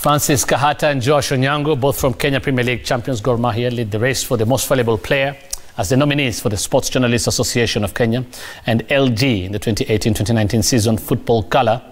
Francis Kahata and Joash Onyango, both from Kenya Premier League champions Gor Mahia, lead the race for the most valuable player as the nominees for the Sports Journalists Association of Kenya and LG in the 2018-2019 season football colour,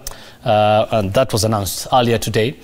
Uh, and that was announced earlier today.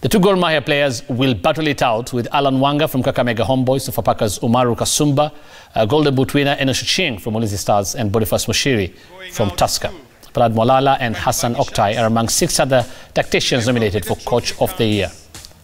The two Gor Mahia players will battle it out with Alan Wanga from Kakamega Homeboyz, Sofapaka's Umaru Kasumba, uh, Golden Boot winner Enosh Ochieng from Ulinzi Stars and Boniface Muchiri from Tusker. Bernard Mwalala and Hassan Oktay are among six other tacticians nominated for Coach of the Year.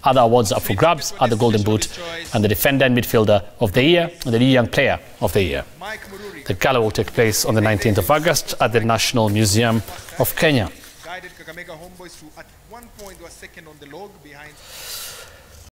Other awards up for grabs are the Golden Boot and the Defender and Midfielder of the Year and the Young Player of the Year. The gala will take place on the 19th of August at the National Museum of Kenya.